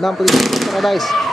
ng Police Paradise.